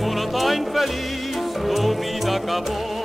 morata infeliz, tu vida acabó.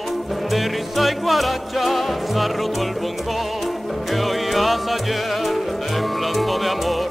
De risa y guaracha se ha roto el bongo que oías ayer temblando de amor.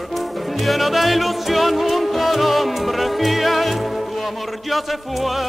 Llena de ilusión junto al hombre fiel, tu amor ya se fue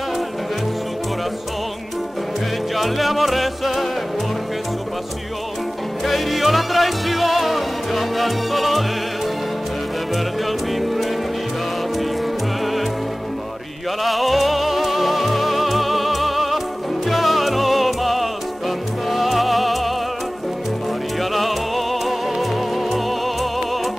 de su corazón. Que ya le amorece porque su pasión que hirió la traición.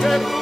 Que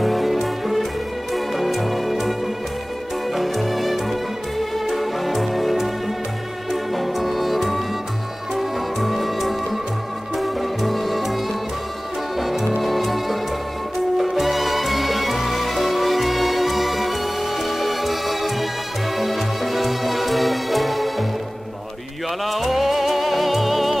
y a la hora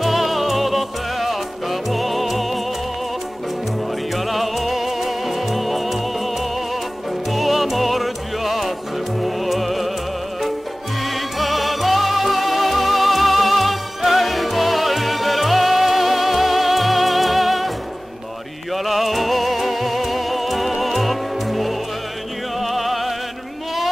todo se acabó. María la hora, tu amor